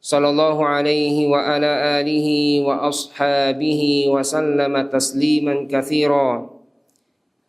صلى الله عليه وعلى آله وأصحابه وسلم تسليما كثيرا.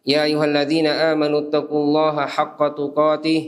يا أيها الذين آمنوا اتقوا الله حق تقاته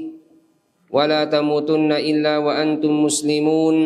ولا تموتن إلا وأنتم مسلمون.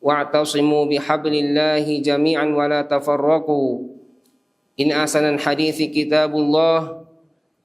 واعتصموا بحبل الله جميعا ولا تفرقوا. إن أحسن الحديث كتاب الله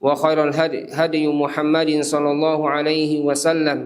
وخير الهدي هدي محمد صلى الله عليه وسلم.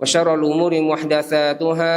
وشر الأمور محدثاتها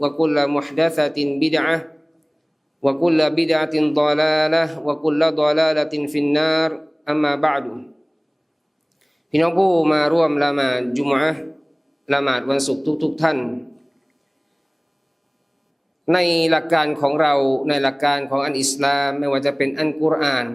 وكل محدثة بدعة وكل بدعة ضلالة وكل ضلالة في النار أما بعد พี่น้องผู้มาร่วมละหมาดจุมอะห์ละหมาดวันศุกร์ทุกๆทท่าน ในหลักการของเราในหลักการของอันอิสลาม ไม่ว่าจะเป็นอันกุรอาน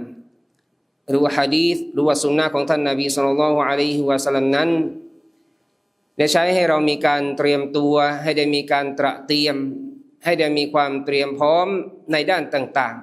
หรือว่าฮะดีษหรือว่าสุนนะของท่านนาบีสุลต่านละฮ์อะลัยฮิวะสัลลัมนั้น ได้ใช้ให้เรามีการเตรียมตัว ให้ได้มีการตระเตรียม ให้ได้มีความเตรียมพร้อมในด้านต่าง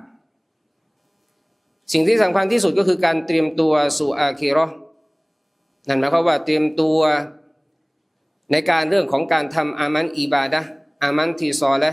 ๆ สิ่งที่สำคัญที่สุดก็คือการเตรียมตัวสู่อาคีราะห์นั่นหมายความว่าเตรียมตัวในการเรื่องของการทำอามันอิบาดะอามันทีซอและ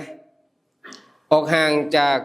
ออกห่างจาก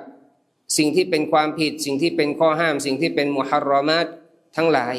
สิ่งที่เป็นความผิด สิ่งที่เป็นข้อห้าม สิ่งที่เป็นมุฮัรรอมัตทั้งหลาย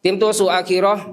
เตรียมตัวสู่อาคีราะห์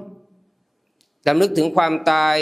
รำลึกถึงความตาย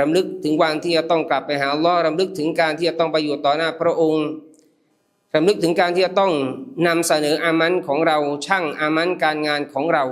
รำลึกถึงวันที่จะต้องกลับไปหาลลอรำลึกถึงการที่จะต้องไปอยู่ต่อหน้าพระองค์รำลึกถึงการที่จะต้องนำเสนออามันของเราช่างอามันการงานของเรา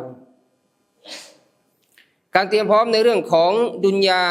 การเตรียมพร้อมในเรื่องของดุนยา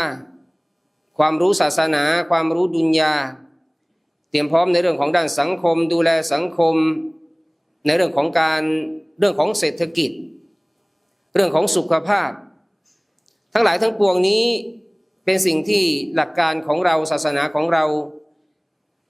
ความรู้ศาสนา ความรู้ดุนยา เตรียมพร้อมในเรื่องของด้านสังคม ดูแลสังคม ในเรื่องของการเรื่องของเศรษฐกิจ เรื่องของสุขภาพ ทั้งหลายทั้งปวงนี้เป็นสิ่งที่หลักการของเราศาสนาของเรา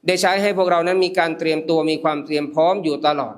ได้ใช้ให้พวกเรานั้นมีการเตรียมตัวมีความเตรียมพร้อมอยู่ตลอด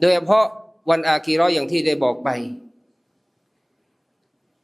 โดยเฉพาะวันอาคีราะห์อย่างที่ได้บอกไป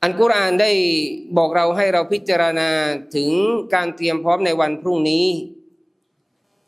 อันกุรอานได้บอกเราให้เราพิจารณาถึงการเตรียมพร้อมในวันพรุ่งนี้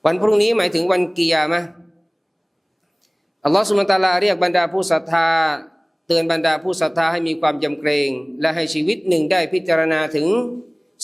วันพรุ่งนี้หมายถึงวันกิยามะอัลลอฮฺสุลตาลาเรียกบรรดาผู้ศรัทธา ตือนบรรดาผู้ศรัทธาให้มีความยำเกรง และให้ชีวิตหนึ่งได้พิจารณาถึง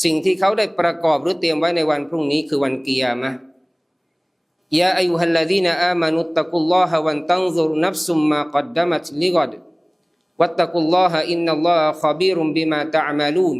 สิ่งที่เขาได้ประกอบหรือเตรียมไว้ในวันพรุ่งนี้คือวันเกิยามะยาอายุฮัลลดีนอามานุตตะกุลลอฮะวันตังซุรนับซุมมากัดดามัตลิกอดวัตตะกุลลอฮะอินนัลลอฮะขบีรุมบิมาตะอมาลูน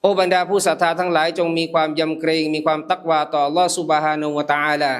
โอบรรดาผู้ศรัทธาทั้งหลายจงมีความยำเกรง มีความตักวาต่อ Allah Subhanahu wa Taala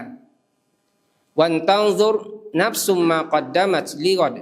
วันตังซุรนับซุมมากัดดามัตลิกอด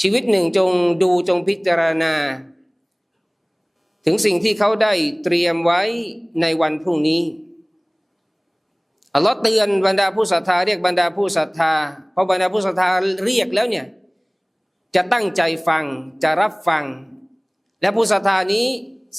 ชีวิตหนึ่งจงดูจงพิจารณา ถึงสิ่งที่เขาได้เตรียมไว้ในวันพรุ่งนี้อัลลอฮ์เตือนบรรดาผู้ศรัทธาเรียกบรรดาผู้ศรัทธาเพราะบรรดาผู้ศรัทธาเรียกแล้วเนี่ยจะตั้งใจฟังจะรับฟัง และผู้ศรัทธานี้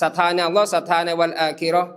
ศรัทธาในอัลลอฮ์ศรัทธาในวันอาคิราะห์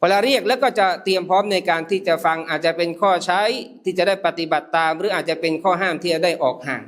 เวลาเรียกแล้วก็จะเตรียมพร้อมในการที่จะฟังอาจจะเป็นข้อใช้ที่จะได้ปฏิบัติตาม หรืออาจจะเป็นข้อห้ามที่จะได้ออกห่าง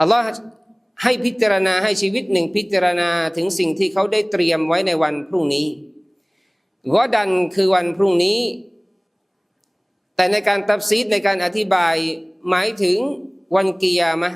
อัลลอฮ์ให้พิจารณาให้ชีวิตหนึ่งพิจารณาถึงสิ่งที่เขาได้เตรียมไว้ในวันพรุ่งนี้กอดันคือวันพรุ่งนี้ แต่ในการตับซีดในการอธิบายหมายถึงวันกิยามะ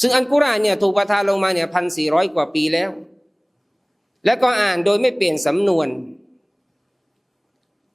ซึ่งอันกุรานเนี่ยถูกประทานลงมาเนี่ยพันสี่ร้อยกว่าปีแล้ว แล้วก็อ่านโดยไม่เปลี่ยนสำนวน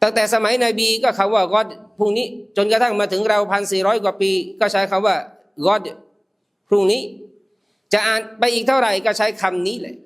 ตั้งแต่สมัยนบีก็คาว่ากอดพรุ่งนี้ จนกระทั่งมาถึงเราพันสี่ร้อยกว่าปี ก็ใช้คาว่า กอดพรุ่งนี้ จะอ่านไปอีกเท่าไหร่ก็ใช้คำนี้แหละ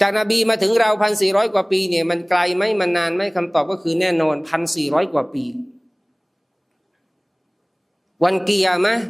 จากนาบีมาถึงเราพันสี่ร้อยกว่าปีเนี่ยมันไกลไหมมันนานไหมคำตอบก็คือแน่นอนพันสี่ร้อยกว่าปี วันกิยามะห์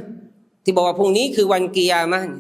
ที่บอกว่าพรุ่งนี้คือวันกิยามะห์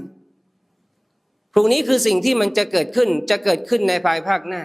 พรุ่งนี้คือสิ่งที่มันจะเกิดขึ้นจะเกิดขึ้นในภายภาคหน้า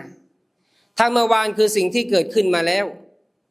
ถ้าเมื่อวานคือสิ่งที่เกิดขึ้นมาแล้ว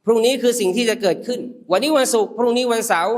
พรุ่งนี้คือสิ่งที่จะเกิดขึ้น วันนี้วันศุกร์พรุ่งนี้วันเสาร์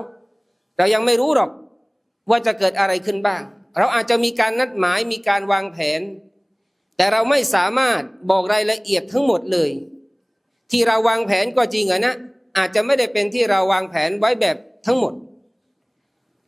เรายังไม่รู้หรอกว่าจะเกิดอะไรขึ้นบ้าง เราอาจจะมีการนัดหมายมีการวางแผน แต่เราไม่สามารถบอกรายละเอียดทั้งหมดเลย ที่เราวางแผนก็จริงอะนะอาจจะไม่ได้เป็นที่เราวางแผนไว้แบบทั้งหมด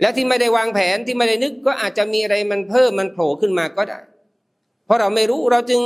แล้วที่ไม่ได้วางแผนที่ไม่ได้นึกก็อาจจะมีอะไรมันเพิ่มมันโผล่ขึ้นมาก็ได้ เพราะเราไม่รู้เราจึง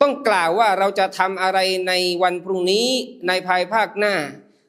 ต้องกล่าวว่าเราจะทำอะไรในวันพรุ่งนี้ในภายภาคหน้า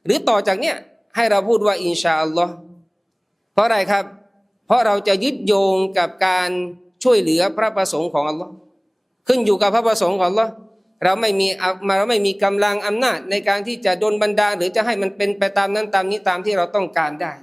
หรือต่อจากเนี้ย ให้เราพูดว่าอินชาอัลลอฮ์เพราะอะไรครับ เพราะเราจะยึดโยงกับการช่วยเหลือพระประสงค์ของอัลลอฮ์ขึ้นอยู่กับพระประสงค์ของอัลลอฮ์เราไม่มีอะเราไม่มีกำลังอำนาจในการที่จะดนบันดาลหรือจะให้มันเป็นไปตามนั้นตามนี้ตามที่เราต้องการได้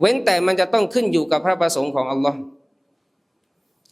เว้นแต่มันจะต้องขึ้นอยู่กับพระประสงค์ของอัลลอฮ์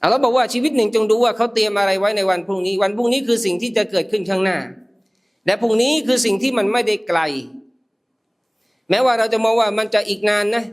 อัลลอฮ์บอกว่าชีวิตหนึ่งจงดูว่าเขาเตรียมอะไรไว้ในวันพรุ่งนี้ วันพรุ่งนี้คือสิ่งที่จะเกิดขึ้นข้างหน้า และพรุ่งนี้คือสิ่งที่มันไม่ได้ไกล แม้ว่าเราจะมองว่ามันจะอีกนานนะ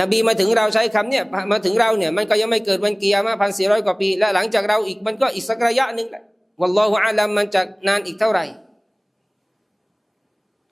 นบีมาถึงเราใช้คำเนี่ยมาถึงเราเนี่ยมันก็ยังไม่เกิดวันเกียร์มาพันสี่ร้อยกว่าปี และหลังจากเราอีกมันก็อีกสักระยะหนึ่งแหละวัลลอฮุอาลัมมันจะนานอีกเท่าไหร่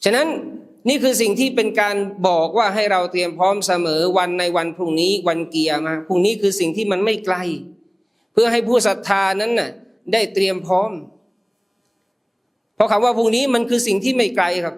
ฉะนั้นนี่คือสิ่งที่เป็นการบอกว่าให้เราเตรียมพร้อมเสมอวันในวันพรุ่งนี้วันเกียร์มาพรุ่งนี้คือสิ่งที่มันไม่ไกล เพื่อให้ผู้ศรัทธานั้นน่ะได้เตรียมพร้อม เพราะคำว่าพรุ่งนี้มันคือสิ่งที่ไม่ไกลครับ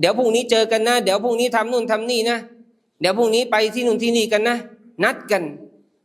เดี๋ยวพรุ่งนี้เจอกันนะ เดี๋ยวพรุ่งนี้ทำนู่นทำนี่นะ เดี๋ยวพรุ่งนี้ไปที่นู่นที่นี่กันนะ นัดกัน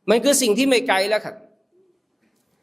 มันคือสิ่งที่ไม่ไกลแล้วครับ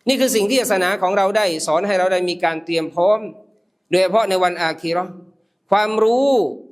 นี่คือสิ่งที่ศาสนาของเราได้ สอนให้เราได้มีการเตรียมพร้อม โดยเฉพาะในวันอาคีราะห์ความรู้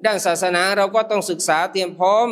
ด้านศาสนาเราก็ต้องศึกษาเตรียมพร้อม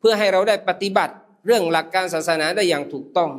เพื่อให้เราได้ปฏิบัติเรื่องหลักการศาสนาได้อย่างถูกต้อง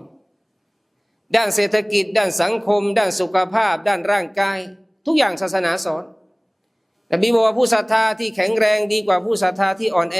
ด้านเศรษฐกิจ ด้านสังคม ด้านสุขภาพ ด้านร่างกาย ทุกอย่างศาสนาสอน แต่บีบอกว่าผู้ศรัทธาที่แข็งแรงดีกว่าผู้ศรัทธาที่อ่อนแอ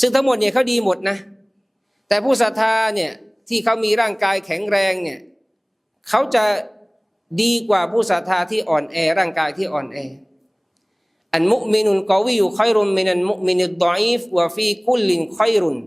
ซึ่งทั้งหมดเนี่ยเขาดีหมดนะ แต่ผู้ศรัทธาเนี่ยที่เขามีร่างกายแข็งแรงเนี่ยเขาจะดีกว่าผู้ศรัทธาที่อ่อนแอ ร่างกายที่อ่อนแออันมุมินุนกอวิยุคอยรุนมินันมุมินุดออีฟวะฟีกุลลินคอยรุน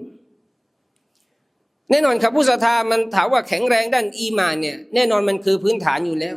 แน่นอนครับผู้ศรัทธามันถามว่าแข็งแรงด้านอีมานเนี่ยแน่นอนมันคือพื้นฐานอยู่แล้ว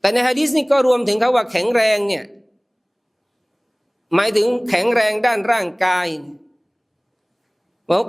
แต่ในฮะดีษนี่ก็รวมถึงเขาว่าแข็งแรงเนี่ยหมายถึงแข็งแรงด้านร่างกาย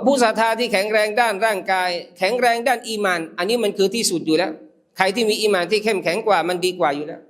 ผู้ศรัทธาที่แข็งแรงด้านร่างกาย แข็งแรงด้านอีมาน อันนี้มันคือที่สุดอยู่แล้ว ใครที่มีอีมานที่เข้มแข็งกว่ามันดีกว่าอยู่แล้ว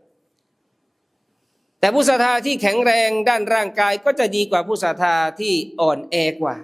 แต่ผู้ศรัทธาที่แข็งแรงด้านร่างกายก็จะดีกว่าผู้ศรัทธาที่อ่อนแอกว่า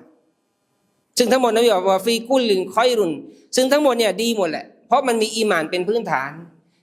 ซึ่งทั้งหมดนั้นบอกว่าฟีกุลลินคอยรุน ซึ่งทั้งหมดเนี่ยดีหมดแหละเพราะมันมีอีมานเป็นพื้นฐาน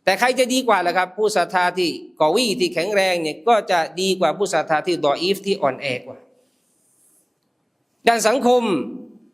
แต่ใครจะดีกว่าล่ะครับ ผู้ศรัทธาที่กอวีที่แข็งแรงเนี่ยก็จะดีกว่าผู้ศรัทธาที่ดออีฟที่อ่อนแอกว่า ด้านสังคม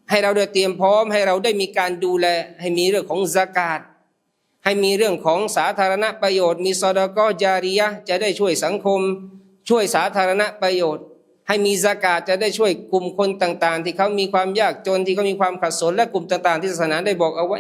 ให้เราได้เตรียมพร้อมให้เราได้มีการดูแล ให้มีเรื่องของสกาดให้มีเรื่องของสาธารณประโยชน์ มีซอดก็จาริยะจะได้ช่วยสังคม ช่วยสาธารณประโยชน์ ให้มีสกาดจะได้ช่วยกลุ่มคนต่าง ๆ ที่เขามีความยากจนที่เขามีความขัดสนและกลุ่มต่าง ๆ ที่ศาสนาได้บอกเอาไว้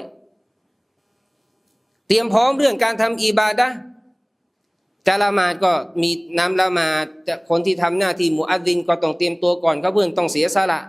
ตรียมพร้อมเรื่องการทำอิบาดะจะละหมาดก็มีน้ำละหมาดจะคนที่ทำหน้าที่มุอัดดินก็ต้องเตรียมตัวก่อนเขาเพื่อนต้องเสียสละ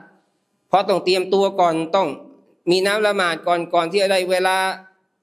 เพราะต้องเตรียมตัวก่อนต้องมีน้ำละหมาดก่อนก่อนที่จะได้เวลา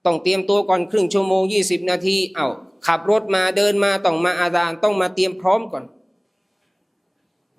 ต้องเตรียมตัวก่อนครึ่งชั่วโมงยี่สิบนาทีเอา้าขับรถมาเดินมาต้องมาอาดานต้องมาเตรียมพร้อมก่อน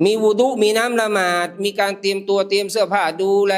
มีวูดุมีน้ำละหมาด มีการเตรียมตัวเตรียมเสื้อผ้าดูแล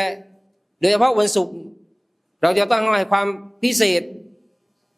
โดยเฉพาะวันศุกร์เราจะต้องให้ความพิเศษ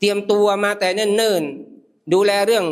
รียมตัวมาแต่เนิ่นๆ ดูแลเรื่อง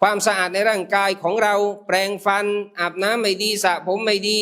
ความสะอาดในร่างกายของเรา แปรงฟัน อาบน้ำไม่ดีสระผมไม่ดี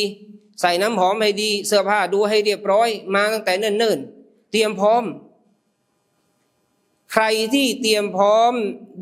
ใส่น้ำหอมให้ดี เสื้อผ้าดูให้เรียบร้อย มาตั้งแต่เนิ่นๆ เตรียมพร้อม ใครที่เตรียมพร้อม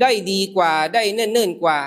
ได้ดีกว่าได้เนิ่นๆกว่า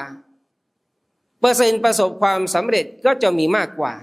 เปอร์เซ็นต์ประสบความสำเร็จก็จะมีมากกว่า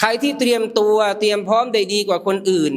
ใครที่เตรียมตัวเตรียมพร้อมได้ดีกว่าคนอื่น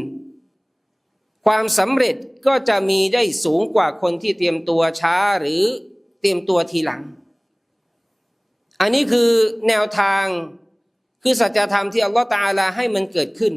ความสำเร็จก็จะมีได้สูงกว่าคนที่เตรียมตัวช้าหรือเตรียมตัวทีหลัง อันนี้คือแนวทางคือสัจธรรมที่อัลลอฮฺตาลาให้มันเกิดขึ้น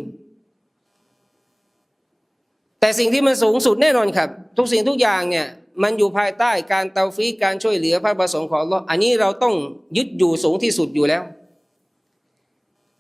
แต่สิ่งที่มันสูงสุดแน่นอนครับ ทุกสิ่งทุกอย่างเนี่ยมันอยู่ภายใต้การเตาฟีกการช่วยเหลือพระประสงค์ของอัลลอฮ์อันนี้เราต้องยึดอยู่สูงที่สุดอยู่แล้ว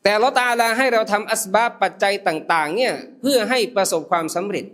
แต่ลอตาลาให้เราทำอัสบาบปัจจัยต่าง ๆ เนี่ยเพื่อให้ประสบความสำเร็จ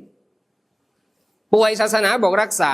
ป่วยศาสนาบอกรักษา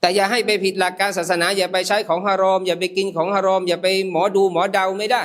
แต่อย่าให้ไปผิดหลักการศาสนา อย่าไปใช้ของฮารอม อย่าไปกินของฮารอม อย่าไปหมอดูหมอเดาไม่ได้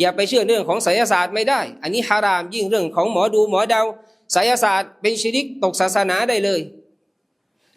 อย่าไปเชื่อเรื่องของไสยศาสตร์ไม่ได้ อันนี้ฮารามยิ่งเรื่องของหมอดูหมอเดาไสยศาสตร์เป็นชิริกตกศาสนาได้เลย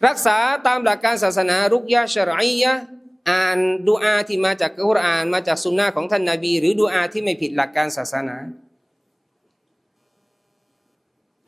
รักษาตามหลักการศาสนารุกยะชรอียะห์ อ่านดูอาที่มาจากกุรอานมาจากสุนนะของท่านนาบี หรือดูอาที่ไม่ผิดหลักการศาสนา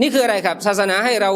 นี่คืออะไรครับ ศาสนาให้เรา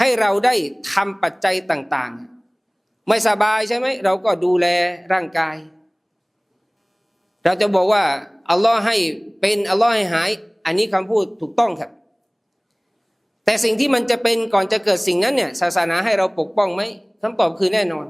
ให้เราได้ทำปัจจัยต่าง ๆ ไม่สบายใช่ไหมเราก็ดูแลร่างกาย เราจะบอกว่าอัลลอฮ์ให้เป็นอัลลอฮ์ให้หาย อันนี้คำพูดถูกต้องครับ แต่สิ่งที่มันจะเป็นก่อนจะเกิดสิ่งนั้นเนี่ยศาสนาให้เราปกป้องไหมคำตอบคือแน่นอน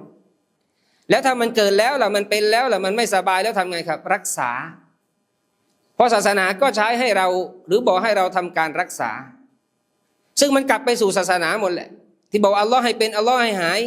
แล้วถ้ามันเกิดแล้วล่ะมันเป็นแล้วล่ะมันไม่สบายแล้วทำไงครับ รักษา เพราะศาสนาก็ใช้ให้เราหรือบอกให้เราทำการรักษา ซึ่งมันกลับไปสู่ศาสนาหมดแหละ ที่บอกอัลลอฮ์ให้เป็นอัลลอฮ์ให้หาย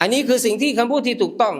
อันนี้คือสิ่งที่คำพูดที่ถูกต้อง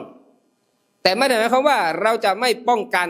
แต่ไม่ได้หมายความว่าเราจะไม่ป้องกัน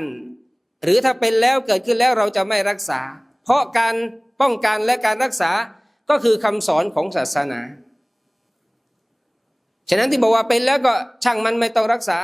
หรือถ้าเป็นแล้วเกิดขึ้นแล้วเราจะไม่รักษา เพราะการป้องกันและการรักษาก็คือคำสอนของศาสนา ฉะนั้นที่บอกว่าเป็นแล้วก็ช่างมันไม่ต้องรักษา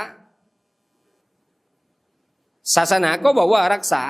ศาสนาก็บอกว่ารักษา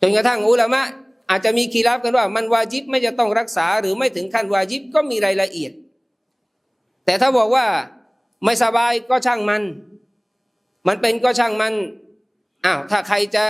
จนกระทั่งอุลามะอาจจะมีคีรับกันว่ามันวาจิบไม่จะต้องรักษาหรือไม่ถึงขั้นวาจิบก็มีรายละเอียด แต่ถ้าบอกว่าไม่สบายก็ช่างมัน มันเป็นก็ช่างมันอ้าวถ้าใครจะ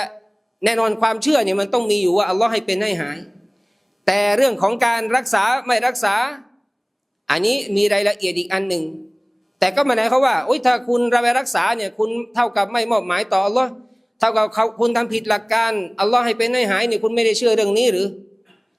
แน่นอนความเชื่อเนี่ยมันต้องมีอยู่ว่าอัลลอฮ์ให้เป็นให้หาย แต่เรื่องของการรักษาไม่รักษา อันนี้มีรายละเอียดอีกอันหนึ่ง แต่ก็ม่ได้เขาว่าโอ๊ยถ้าคุณระไปรักษาเนี่ยคุณเท่ากับไม่มอบหมายต่ออัลลอฮ์เท่ากับเขาคุณทำผิดหลักการอัลลอฮ์ให้เป็นให้หายเนี่ยคุณไม่ได้เชื่อเรื่องนี้หรือ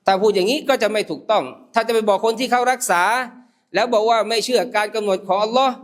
ถ้าพูดอย่างนี้ก็จะไม่ถูกต้อง ถ้าจะไปบอกคนที่เขารักษา แล้วบอกว่าไม่เชื่อการกำหนดของอัลลอฮ์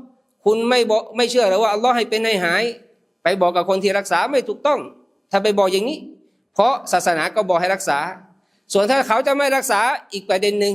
คุณไม่บอกไม่เชื่อหรือว่าอัลลอฮ์ให้เป็นให้หาย ไปบอกกับคนที่รักษาไม่ถูกต้อง ถ้าไปบอกอย่างนี้ เพราะศาสนาก็บอกให้รักษา ส่วนถ้าเขาจะไม่รักษาอีกประเด็นหนึ่ง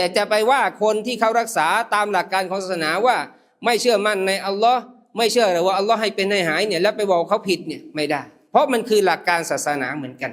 แต่จะไปว่าคนที่เขารักษาตามหลักการของศาสนาว่า ไม่เชื่อมั่นในอัลลอฮ์ไม่เชื่อหรือว่าอัลลอฮ์ให้เป็นให้หายเนี่ยแล้วไปบอกเขาผิดเนี่ยไม่ได้ เพราะมันคือหลักการศาสนาเหมือนกัน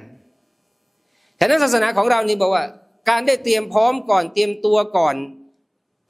ฉะนั้นศาสนาของเรานี่บอกว่า การได้เตรียมพร้อมก่อนเตรียมตัวก่อน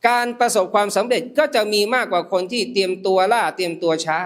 การประสบความสำเร็จก็จะมีมากกว่าคนที่เตรียมตัวล่าเตรียมตัวช้า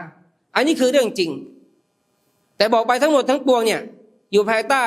อันนี้คือเรื่องจริง แต่บอกไปทั้งหมดทั้งปวงเนี่ยอยู่ภายใต้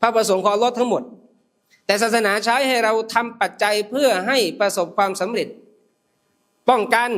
พระประสงค์ของลอทั้งหมด แต่ศาสนาใช้ให้เราทำปัจจัยเพื่อให้ประสบความสำเร็จ ป้องกัน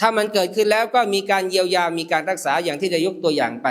ถ้ามันเกิดขึ้นแล้วก็มีการเยียวยา มีการรักษาอย่างที่จะยกตัวอย่างไป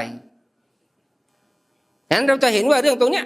ฉะนั้นเราจะเห็นว่าเรื่องตรงเนี้ย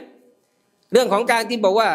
เรื่องของการที่บอกว่า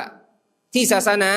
ที่ศาสนา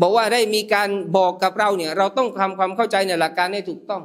บอกว่าได้มีการบอกกับเราเนี่ยเราต้องทำความเข้าใจในหลักการให้ถูกต้อง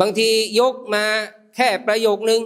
บางทียกมาแค่ประโยคนึง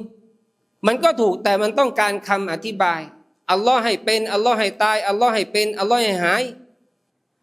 มันก็ถูกแต่มันต้องการคำอธิบาย อัลลอฮ์ให้เป็นอัลลอฮ์ให้ตายอัลลอฮ์ให้เป็นอัลลอฮ์ให้หาย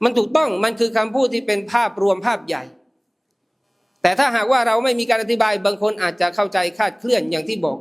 มันถูกต้องมันคือคำพูดที่เป็นภาพรวมภาพใหญ่ แต่ถ้าหากว่าเราไม่มีการอธิบายบางคนอาจจะเข้าใจคาดเคลื่อนอย่างที่บอก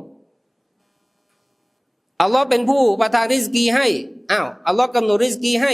อัลลอฮ์เป็นผู้ประทานริสกีให้อ้าวอัลลอฮ์กำหนดริสกีให้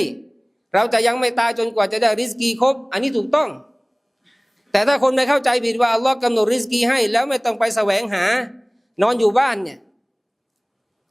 เราจะยังไม่ตายจนกว่าจะได้ริสกีครบ อันนี้ถูกต้อง แต่ถ้าคนไม่เข้าใจผิดว่าอัลลอฮ์กำหนดริสกีให้ แล้วไม่ต้องไปแสวงหา นอนอยู่บ้านเนี่ย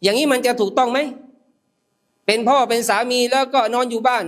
อย่างนี้มันจะถูกต้องไหม เป็นพ่อเป็นสามีแล้วก็นอนอยู่บ้าน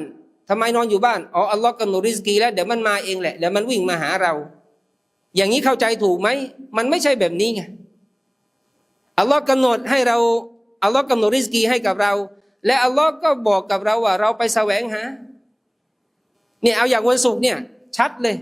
ทำไมนอนอยู่บ้านอ๋ออัลลอฮ์กำหนดริสกีแล้วเดี๋ยวมันมาเองแหละเดี๋ยวมันวิ่งมาหาเรา อย่างนี้เข้าใจถูกไหมมันไม่ใช่แบบนี้ไงอัลลอฮ์กำหนดให้เราอัลลอฮ์กำหนดริสกีให้กับเรา และอัลลอฮ์ก็บอกกับเราว่า เราไปแสวงหาเนี่ยเอาอย่างวันศุกร์เนี่ย ชัดเลย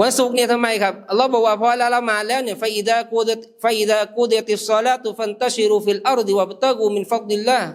วันศุกร์เนี่ยทำไมครับอัลลอฮ์บอกว่าพอละละมาแล้วเนี่ยฟาอิดะกูดะฟาอิดะกูดะติสซาลาตุฟันตะชิรุฟิลอาร์ดิวะบตะกูมินฟักดิลลาห์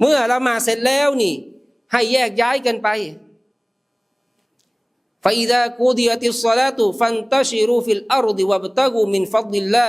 เมื่อละหมาดเสร็จแล้วนี่ ให้แยกย้ายกันไปฟาอิดะกูดะติสซาลาตุฟันตะชิรุฟิลอาร์ดิวะบตะกูมินฟักดิลลา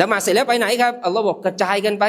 ละหมาดเสร็จแล้วไปไหนครับอัลลอฮ์บอกกระจายกันไป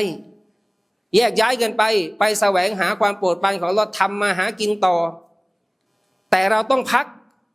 แยกย้ายกันไป ไปแสวงหาความโปรดปรานของอัลลอฮ์ทำมาหากินต่อ แต่เราต้องพัก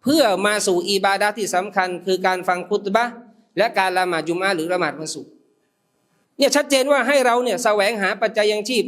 เพื่อมาสู่อิบาดะที่สำคัญ คือการฟังคุตบะและการละหมาดจุมอะห์หรือละหมาดวันศุกร์ เนี่ยชัดเจนว่าให้เราเนี่ยแสวงหาปัจจัยยังชีพ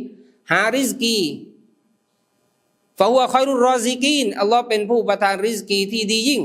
หาริสกีฟาหัวคอยรุรอซิกีนอัลลอฮ์เป็นผู้ประทานริสกีที่ดียิ่ง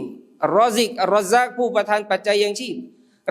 รอซิกรอซักผู้ประทานปัจจัยยังชีพ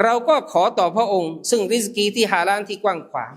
เราก็ขอต่อพระองค์ ซึ่งริสกีที่หาล้านที่กว้างขวาง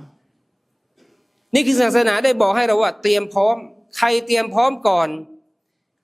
นี่คือศาสนาได้บอกให้เราว่า เตรียมพร้อม ใครเตรียมพร้อมก่อน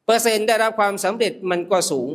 เปอร์เซ็นต์ได้รับความสำเร็จมันก็สูง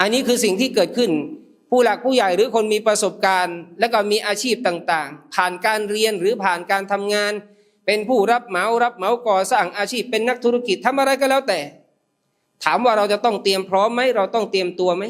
อันนี้คือสิ่งที่เกิดขึ้น ผู้หลักผู้ใหญ่หรือคนมีประสบการณ์ และก็มีอาชีพต่างๆ ผ่านการเรียนหรือผ่านการทำงาน เป็นผู้รับเหมารับเหมาก่อสร้างอาชีพเป็นนักธุรกิจทำอะไรก็แล้วแต่ ถามว่าเราจะต้องเตรียมพร้อมไหมเราต้องเตรียมตัวไหม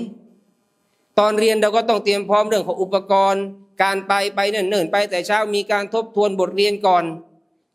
ตอนเรียนเราก็ต้องเตรียมพร้อมเรื่องของอุปกรณ์ การไปไปเนิ่นๆไปแต่เช้ามีการทบทวนบทเรียนก่อน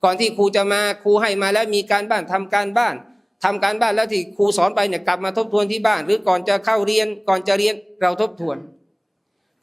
ก่อนที่ครูจะมาครูให้มาแล้วมีการบ้านทำการบ้านทำการบ้านแล้วที่ครูสอนไปเนี่ยกลับมาทบทวนที่บ้าน หรือก่อนจะเข้าเรียนก่อนจะเรียนเราทบทวน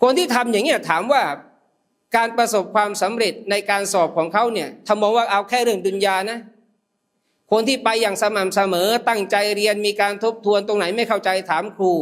คนที่ทำอย่างเงี้ยถามว่าการประสบความสำเร็จในการสอบของเขาเนี่ยถ้ามองว่าเอาแค่เรื่องดุนยานะ คนที่ไปอย่างสม่ำเสมอตั้งใจเรียนมีการทบทวนตรงไหนไม่เข้าใจถามครู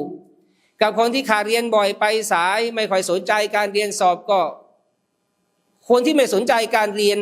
กับคนที่ขาดเรียนบ่อยไปสายไม่ค่อยสนใจการเรียนสอบก็ คนที่ไม่สนใจการเรียน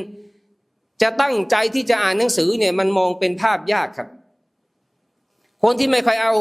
จะตั้งใจที่จะอ่านหนังสือเนี่ยมันมองเป็นภาพยากครับ คนที่ไม่ค่อยเอา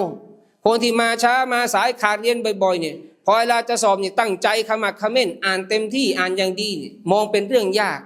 คนที่มาช้ามาสายขาดเรียนบ่อยๆเนี่ย อเวลาจะสอบเนี่ยตั้งใจขมักขม้นอ่านเต็มที่อ่านอย่างดี มองเป็นเรื่องยาก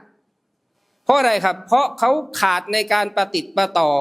เพราะอะไรครับ เพราะเขาขาดในการประติดประต่อ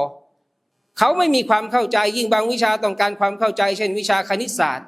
เขาไม่มีความเข้าใจยิ่งบางวิชาต้องการความเข้าใจ เช่น วิชาคณิตศาสตร์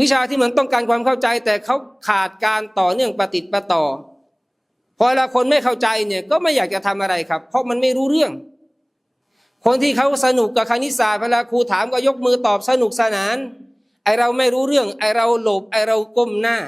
วิชาที่มันต้องการความเข้าใจ แต่เขาขาดการต่อเนื่องประติดประต่อ พอเวลาคนไม่เข้าใจเนี่ยก็ไม่อยากจะทำอะไรครับ เพราะมันไม่รู้เรื่อง คนที่เขาสนุกกับคณิตศาสตร์เวลาครูถามก็ยกมือตอบสนุกสนาน ไอเราไม่รู้เรื่อง ไอเราหลบ ไอเราก้มหน้า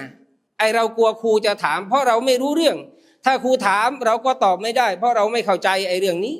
ไอเรากลัวครูจะถาม เพราะเราไม่รู้เรื่อง ถ้าครูถามเราก็ตอบไม่ได้ เพราะเราไม่เข้าใจไอเรื่องนี้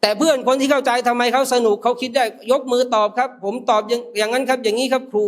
แต่เพื่อนคนที่เข้าใจทำไมเขาสนุกเขาคิดได้ยกมือตอบครับ ผมตอบอย่างอย่างนั้นครับ อย่างนี้ครับครู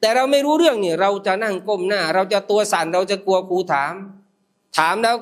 แต่เราไม่รู้เรื่องเนี่ยเราจะนั่งก้มหน้า เราจะตัวสั่นเราจะกลัวครูถาม ถามแล้ว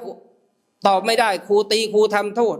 ตอบไม่ได้ครูตีครูทำโทษ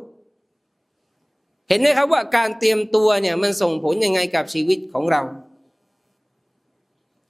เห็นไหมครับว่าการเตรียมตัวเนี่ยมันส่งผลยังไงกับชีวิตของเรา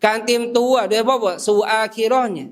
การเตรียมตัวโดยเฉพาะว่าสู่อาคีรอนเนี่ย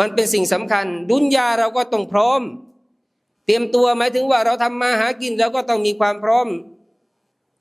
มันเป็นสิ่งสำคัญ ดุนยาเราก็ต้องพร้อม เตรียมตัวหมายถึงว่าเราทำมาหากินเราก็ต้องมีความพร้อม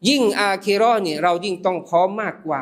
ยิ่งอาคีรอนเนี่ยเรายิ่งต้องพร้อมมากกว่า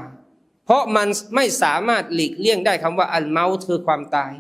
เพราะมันไม่สามารถหลีกเลี่ยงได้คำว่าอัลเมาส์คือความตาย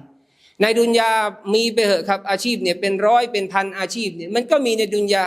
ในดุนยามีไปเหอะครับอาชีพเนี่ยเป็นร้อยเป็นพันอาชีพเนี่ยมันก็มีในดุนยา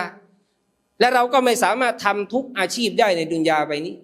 และเราก็ไม่สามารถทำทุกอาชีพได้ในดุนยาไปนี้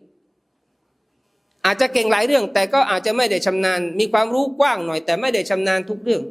อาจจะเก่งหลายเรื่อง แต่ก็อาจจะไม่ได้ชำนาญ มีความรู้กว้างหน่อย แต่ไม่ได้ชำนาญทุกเรื่อง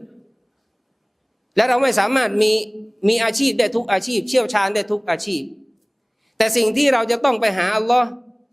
และเราไม่สามารถมีมีอาชีพได้ทุกอาชีพ เชี่ยวชาญได้ทุกอาชีพ แต่สิ่งที่เราจะต้องไปหาอัลลอฮ์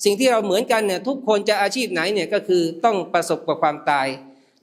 สิ่งที่เราเหมือนกันเนี่ยทุกคนจะอาชีพไหนเนี่ยก็คือต้องประสบกับความตาย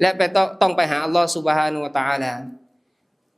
และไปต้องไปหาอัลลอฮ์สุบฮานุวตะอาลา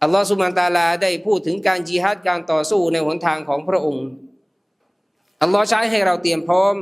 อัลลอฮ์สุบฮานตาลาได้พูดถึงการจิฮัดการต่อสู้ในหนทางของพระองค์ อัลลอฮ์ใช้ให้เราเตรียมพร้อม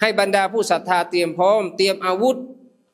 ให้บรรดาผู้ศรัทธาเตรียมพร้อม เตรียมอาวุธ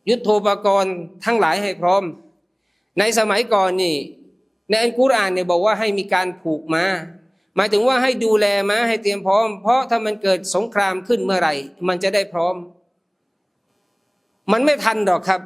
ยุทโธปกรณ์ทั้งหลายให้พร้อม ในสมัยก่อนนี่ ในอัลกุรอานเนี่ยบอกว่าให้มีการผูกม้าหมายถึงว่าให้ดูแลม้าให้เตรียมพร้อม เพราะถ้ามันเกิดสงครามขึ้นเมื่อไหร่ มันจะได้พร้อม มันไม่ทันหรอกครับ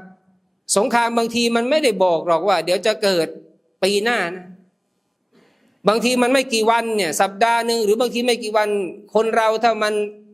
สงครามบางทีมันไม่ได้บอกหรอกว่า เดี๋ยวจะเกิด ปีหน้านะบางทีมันไม่กี่วันเนี่ย สัปดาห์หนึ่งหรือบางทีไม่กี่วัน คนเราถ้ามัน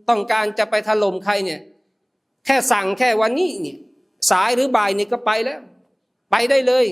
ต้องการจะไปถล่มใครเนี่ย แค่สั่งแค่วันนี้เนี่ยสายหรือบ่ายนี่ก็ไปแล้ว ไปได้เลย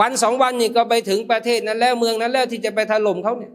วันสองวันนี่ก็ไปถึงประเทศนั้นแล้วเมืองนั้นแล้วที่จะไปถล่มเขาเนี่ย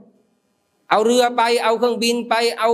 เอาเรือไปเอาเครื่องบินไปเอา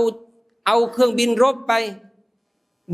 เอาเครื่องบินรบไป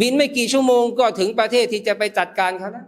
บินไม่กี่ชั่วโมงก็ถึงประเทศที่จะไปจัดการเขาแล้ว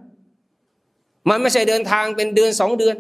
มันไม่ใช่เดินทางเป็นเดือนสองเดือน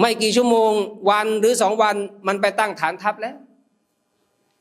ไม่กี่ชั่วโมง วันหรือสองวันมันไปตั้งฐานทัพแล้ว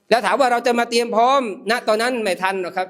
แล้วถามว่าเราจะมาเตรียมพร้อมณตอนนั้นไม่ทันหรอกครับ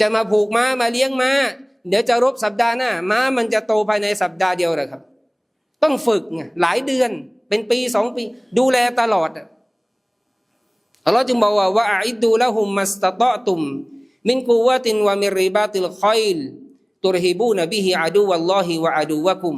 จะมาผูกม้ามาเลี้ยงม้า เดี๋ยวจะรบสัปดาห์หน้าม้ามันจะโตภายในสัปดาห์เดียวเลยครับ ต้องฝึกไงหลายเดือนเป็นปีสองปี ดูแลตลอดอัลลอฮ์จึงบอกว่าว่าอิดูละหุมมัสตะตอตุมมินกูวะตินวะมิริบาติลคอยลตุรฮิบูนบิฮิอาดูวัลลอฮิวะอาดูวะกุม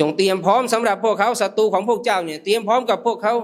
จงเตรียมพร้อมสำหรับพวกเขาศัตรูของพวกเจ้าเนี่ยเตรียมพร้อมกับพวกเขา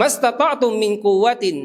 มัสตะตอตุมมินกูวะติน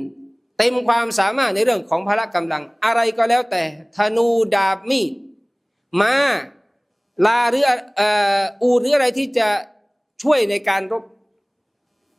เต็มความสามารถในเรื่องของพละกำลัง อะไรก็แล้วแต่ธนูดาบมีดมาลาหรืออูหรืออะไรที่จะช่วยในการรบ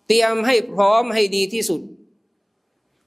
เตรียมให้พร้อมให้ดีที่สุด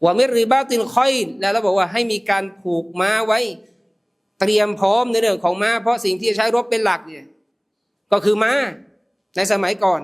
ว่ามิริบาตินคอยแล้วเราบอกว่าให้มีการผูกม้าไว้ เตรียมพร้อมในเรื่องของม้าเพราะสิ่งที่จะใช้รบเป็นหลักเนี่ย ก็คือม้าในสมัยก่อน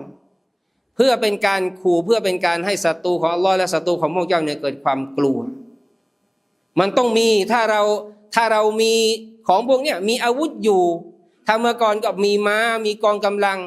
เพื่อเป็นการขู่เพื่อเป็นการให้ศัตรูของอัลลอฮ์และศัตรูของพวกเจ้าเนี่ยเกิดความกลัว มันต้องมีถ้าเราถ้าเรามีของพวกเนี้ยมีอาวุธอยู่ถ้าเมื่อก่อนก็มีม้ามีกองกำลัง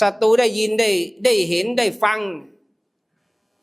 ศัตรูได้ยินได้ได้เห็นได้ฟัง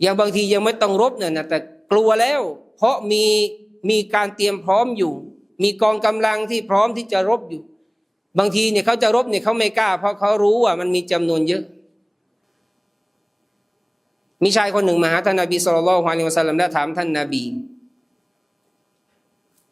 อย่างบางทียังไม่ต้องรบเนี่ยนะแต่กลัวแล้ว เพราะมีมีการเตรียมพร้อมอยู่ มีกองกำลังที่พร้อมที่จะรบอยู่ บางทีเนี่ยเขาจะรบเนี่ยเขาไม่กล้า เพราะเขารู้ว่ามันมีจำนวนเยอะ มีชายคนหนึ่งมาหาท่านนบีสุลต่านลฮ์อะลัยฮิวะสัลลัมและถามท่านนบี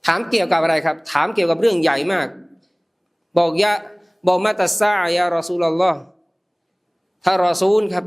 ถามเกี่ยวกับอะไรครับ ถามเกี่ยวกับเรื่องใหญ่มาก บอกยะบอกมาตัสซายารอซูลลอฮ์ถ้ารอซูลครับ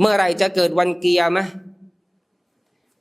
เมื่อไรจะเกิดวันเกียร์มะห์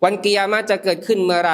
วันเกียร์มะจะเกิดขึ้นเมื่อไหร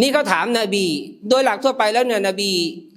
นี่เขาถามนาบี โดยหลักทั่วไปแล้วเนี่ยนบี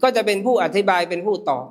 ก็จะเป็นผู้อธิบายเป็นผู้ตอบ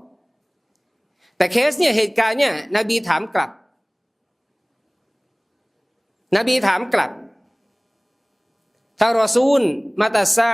แต่เคสเนี่ยเหตุการณ์เนี่ยนบีถามกลับ นบีถามกลับ ถ้ารอซูล มาตัซา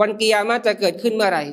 วันกิยามะจะเกิดขึ้นเมื่อไหร่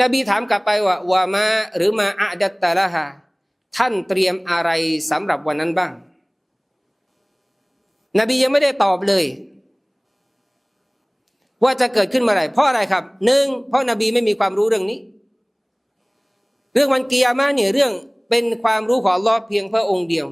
นบีถามกลับไปว่าวามาหรือมาอาดัตตะละฮะท่านเตรียมอะไรสำหรับวันนั้นบ้าง นบียังไม่ได้ตอบเลย ว่าจะเกิดขึ้นเมื่อไหร่เพราะอะไรครับหนึ่งเพราะนบีไม่มีความรู้เรื่องนี้ เรื่องวันกิยามะเนี่ยเรื่องเป็นความรู้ของลอเพียงพระองค์เดียว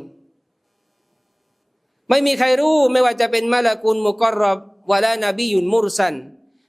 ไม่มีใครรู้ไม่ว่าจะเป็นมาลากุลมุกรรบวะลานบียุนมุรสัน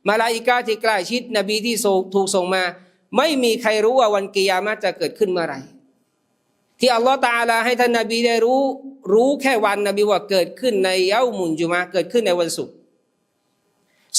มาลาอิกาที่ใกล้ชิด นบีที่ถูกส่งมา ไม่มีใครรู้ว่าวันกิยามะจะเกิดขึ้นเมื่อไหร่ที่อัลลอฮ์ตาอาลาให้ท่านนบีได้รู้ รู้แค่วันนบีว่าเกิดขึ้นในเย้ามุนจุมาเกิดขึ้นในวันศุกร์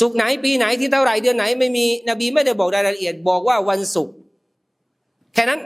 ศุกไหนปีไหนที่เท่าไหร่เดือนไหนไม่มีนบีไม่ได้บอกรายละเอียดบอกว่าวันศุกร์แค่นั้น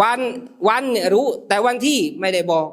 วันวันเนี่ยรู้ แต่วันที่ไม่ได้บอก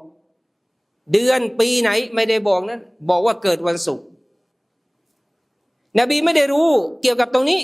เดือนปีไหนไม่ได้บอกนั้นบอกว่าเกิดวันศุกร์นบีไม่ได้รู้เกี่ยวกับตรงนี้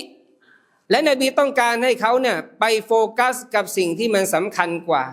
และนบีต้องการให้เขาเนี่ยไปโฟกัสกับสิ่งที่มันสำคัญกว่า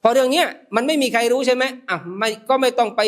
เพราะเรื่องเนี้ยมันไม่มีใครรู้ใช่ไหมอะไม่ก็ไม่ต้องไป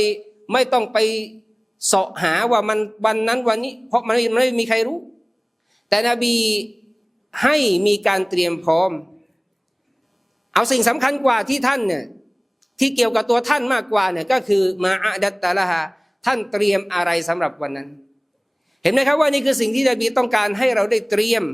ไม่ต้องไป เสาะหาว่ามันวันนั้นวันนี้ เพราะมันไม่มีใครรู้ แต่นบีให้มีการเตรียมพร้อม เอาสิ่งสำคัญกว่าที่ท่านเนี่ยที่เกี่ยวกับตัวท่านมากกว่าเนี่ยก็คือมาอาดัตตะละฮะท่านเตรียมอะไรสำหรับวันนั้น เห็นไหมครับว่านี่คือสิ่งที่นบีต้องการให้เราได้เตรียม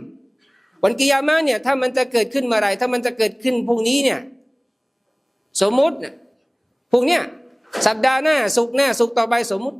วันกิยามะเนี่ยถ้ามันจะเกิดขึ้นเมื่อไรถ้ามันจะเกิดขึ้นพรุ่งนี้เนี่ยสมมุติเนี่ยพรุ่งเนี้ยสัปดาห์หน้าสุกหน้าสุกต่อไปสมมุติ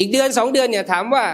อีกเดือนสองเดือนเนี่ยถามว่า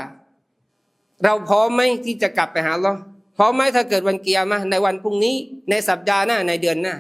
เราพร้อมไหมที่จะกลับไปหาอัลลอฮ์พร้อมไหมถ้าเกิดวันเกิยามะห์ในวันพรุ่งนี้ในสัปดาห์หน้าในเดือนหน้า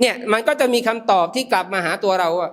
เนี่ยมันก็จะมีคำตอบที่กลับมาหาตัวเราอะ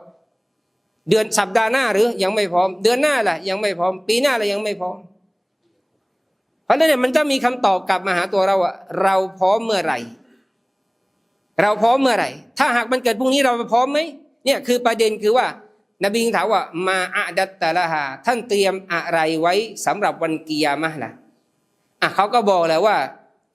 เดือนสัปดาห์หน้าหรือยังไม่พร้อม เดือนหน้าล่ะ ยังไม่พร้อม ปีหน้าล่ะยังไม่พร้อม เพราะนั้นเนี่ยมันจะมีคำตอบกลับมาหาตัวเราอะเราพร้อมเมื่อไหร่ เราพร้อมเมื่อไหร่ ถ้าหากมันเกิดพรุ่งนี้เราพร้อมไหมเนี่ยคือประเด็นคือว่า นบีถามว่ามาอาดัตตะละฮาท่านเตรียมอะไรไว้สำหรับวันกิยามะล่ะอะเขาก็บอกแล้วว่า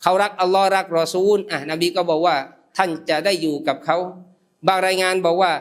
เขารักอัลลอฮ์รักรอซูลอะนบีก็บอกว่า ท่านจะได้อยู่กับเขาบางรายงานบอกว่า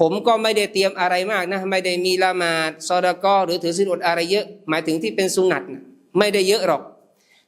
ผมก็ไม่ได้เตรียมอะไรมากนะไม่ได้มีละหมาดซอดกอหรือถือศีลอดอะไรเยอะ หมายถึงที่เป็นสุนัตนะไม่ได้เยอะหรอก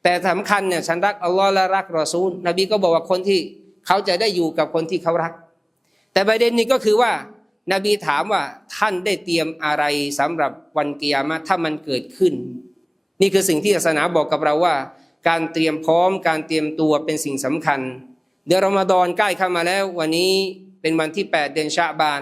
แต่สำคัญเนี่ยฉันรักอัลลอฮ์และรักรอซูล นบีก็บอกว่าคนที่เขาจะได้อยู่กับคนที่เขารัก แต่ประเด็นนี้ก็คือว่า นบีถามว่าท่านได้เตรียมอะไรสำหรับวันกิยามะถ้ามันเกิดขึ้น นี่คือสิ่งที่ศาสนาบอกกับเราว่า การเตรียมพร้อมการเตรียมตัวเป็นสิ่งสำคัญ เดือนรอมฎอนใกล้เข้ามาแล้ว วันนี้เป็นวันที่ 8 เดือนชาบาน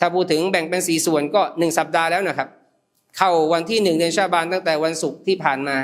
ถ้าพูดถึงแบ่งเป็นสี่ส่วนก็หนึ่งสัปดาห์แล้วนะครับ เข้าวันที่หนึ่งเดือนชาบานตั้งแต่วันศุกร์ที่ผ่านมา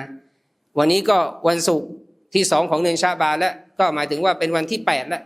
วันนี้ก็วันศุกร์ที่สองของเดือนชาบานแล้วก็หมายถึงว่าเป็นวันที่แปดแล้ว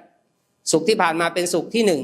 ศุกร์ที่ผ่านมาเป็นศุกร์ที่หนึ่ง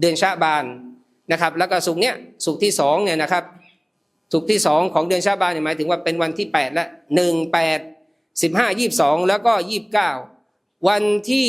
เดือนชาบานนะครับ แล้วก็ศุกเนี้ยศุกที่สองเนี่ยนะครับศุกที่สองของเดือนชาบานเนี่ยหมายถึงว่าเป็นวันที่แปดแล้วหนึ่งแปดสิบห้ายี่สิบสองแล้วก็ยี่สิบเก้าวันที่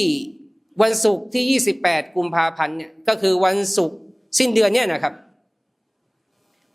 วันศุกร์ที่ยี่สิบแปดกุมภาพันธ์เนี่ยก็คือวันศุกร์สิ้นเดือนเนี่ยนะครับ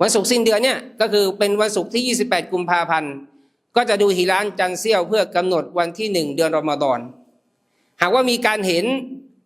วันศุกร์สิ้นเดือนเนี่ยก็คือเป็นวันศุกร์ที่28กุมภาพันธ์ก็จะดูฮิลานจันเซียวเพื่อกำหนดวันที่หนึ่งเดือนรอมฎอนหากว่ามีการเห็น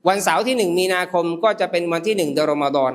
วันเสาร์ที่หนึ่งมีนาคมก็จะเป็นวันที่หนึ่งเดือนรอมฎอน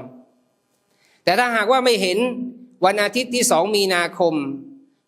แต่ถ้าหากว่าไม่เห็นวันอาทิตย์ที่สองมีนาคม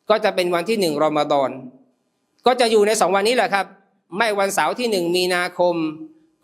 ก็จะเป็นวันที่หนึ่งรอมฎอนก็จะอยู่ในสองวันนี้แหละครับ ไม่วันเสาร์ที่หนึ่งมีนาคม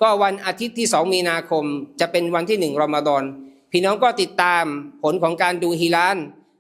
ก็วันอาทิตย์ที่สองมีนาคม จะเป็นวันที่หนึ่งรอมฎอนพี่น้องก็ติดตามผลของการดูฮิลาน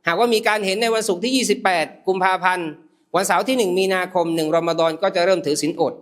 หากว่ามีการเห็นในวันศุกร์ที่ 28 กุมภาพันธ์วันเสาร์ที่ 1 มีนาคม1รอมฎอนก็จะเริ่มถือศีลอด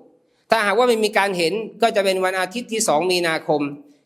ถ้าหากว่าไม่มีการเห็นก็จะเป็นวันอาทิตย์ที่2มีนาคม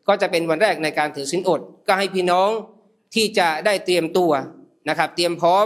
ก็จะเป็นวันแรกในการถือศีลอด ก็ให้พี่น้องที่จะได้เตรียมตัวนะครับ เตรียมพร้อม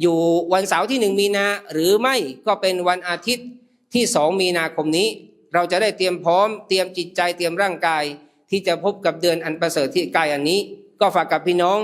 อยู่วันเสาร์ที่1มีนาหรือไม่ก็เป็นวันอาทิตย์ที่2มีนาคมนี้ เราจะได้เตรียมพร้อม เตรียมจิตใจเตรียมร่างกาย ที่จะพบกับเดือนอันประเสริฐที่ใกล้อันนี้ ก็ฝากกับพี่น้อง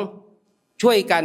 ช่วยกัน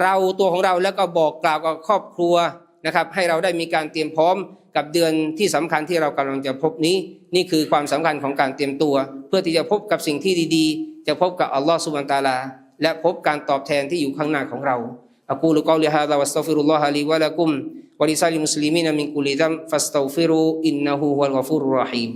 เราตัวของเราแล้วก็บอกกล่าวกับครอบครัวนะครับ ให้เราได้มีการเตรียมพร้อม กับเดือนที่สำคัญที่เรากำลังจะพบนี้ นี่คือความสำคัญของการเตรียมตัว เพื่อที่จะพบกับสิ่งที่ดีๆ จะพบกับอัลลอฮฺสุบานตาลา และพบการตอบแทนที่อยู่ข้างหน้าของเราอักูลุกอลิฮาลาวัสตอฟิรุลลอฮะลีวะละกุมวะลิซาลิมุสลิมีนมินกุลิดัมฟัสตอฟิรูอินนะฮูวะลกฟุรรอฮีม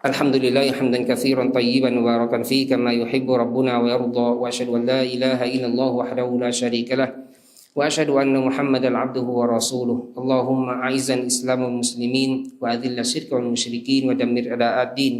الحمد لله حمدا كثيرا طيبا مباركا فيه كما يحب ربنا ويرضى وأشهد أن لا إله إلا الله وحده لا شريك له وأشهد أن محمدا عبده ورسوله. اللهم أعز الإسلام والمسلمين وأذل الشرك والمشركين ودمر أعداء الدين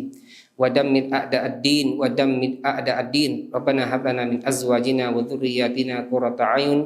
ودمر أعداء الدين ودمر أعداء الدين. ربنا هب لنا من أزواجنا وذرياتنا قرة أعين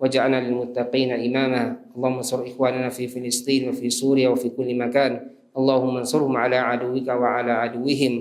واجعلنا للمتقين إماما. اللهم انصر إخواننا في فلسطين وفي سوريا وفي كل مكان. اللهم انصرهم على عدوك وعلى عدوهم.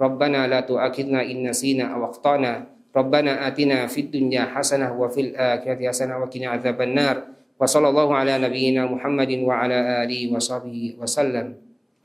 ربنا لا تؤاخذنا إن نسينا أو أخطأنا. ربنا آتنا في الدنيا حسنة وفي الآخرة حسنة وقنا عذاب النار. وصلى الله على نبينا محمد وعلى آله وصحبه وسلم.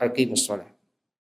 أقيموا الصلاة.